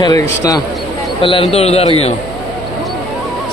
ഹരേ കൃഷ്ണ ഇപ്പം എല്ലാവരും തൊഴുത് ഇറങ്ങിയോ?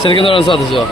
ശരിക്കും തൊഴാൻ സാധിച്ചോ?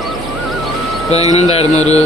ഇപ്പം എങ്ങനെ ഉണ്ടായിരുന്നു ഒരു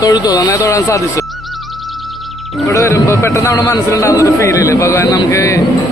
തൊഴുത്തോ? നന്നായി തൊഴാൻ സാധിച്ചു? ഇവിടെ വരുമ്പോൾ പെട്ടെന്ന് നമ്മുടെ മനസ്സിലുണ്ടാവുന്ന ഒരു ഫീലില്ലേ ഭഗവാൻ നമുക്ക്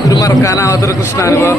ഒരു മറക്കാനാവാത്തൊരു കൃഷ്ണാനുഭവം.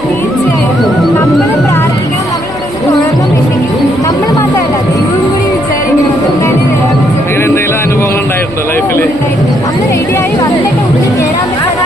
അന്ന് റെഡിയായി വന്നിട്ട് ഉള്ളിൽ കയറാൻ പറ്റാതെ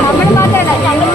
നമ്മൾ മാത്രമല്ല ഞങ്ങൾ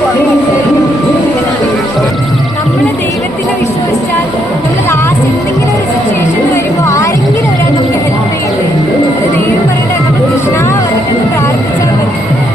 നമ്മൾ ദൈവത്തിനെ വിശ്വസിച്ചാൽ നമ്മൾ ലാസ്റ്റ് എന്തെങ്കിലും ഒരു സിറ്റുവേഷൻ വരുമ്പോൾ ആരെങ്കിലും ഒരാൾ നമുക്ക് ഹെൽപ്പ് ചെയ്യില്ലേ അത് ദൈവം പറയട്ടെ നമ്മൾ കൃഷ്ണ വന്നിട്ട് പ്രാർത്ഥിച്ചാൽ മതി.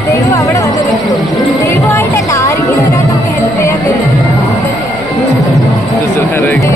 ദൈവം അവിടെ വന്ന് നിൽക്കും. ദൈവമായിട്ടല്ല ആരെങ്കിലും ഒരാൾ നമുക്ക് ഹെൽപ്പ് ചെയ്യാൻ പറ്റും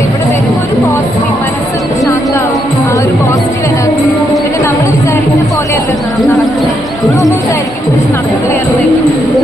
ഇവിടെ വരുമ്പോൾ ഒരു പോസിറ്റീവ് മനസ്സൊരു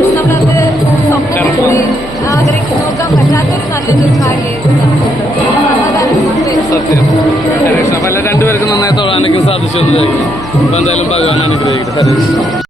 സ്വപ്നത്തിൽ സത്യം. ഹരീഷ് അപ്പം എല്ലാ രണ്ടുപേർക്കും നന്നായി തൊഴാനൊക്കെ സാധിച്ചു എന്തായാലും ഭഗവാൻ അനുഗ്രഹിക്കട്ടെ. ഹരേ കൃഷ്ണ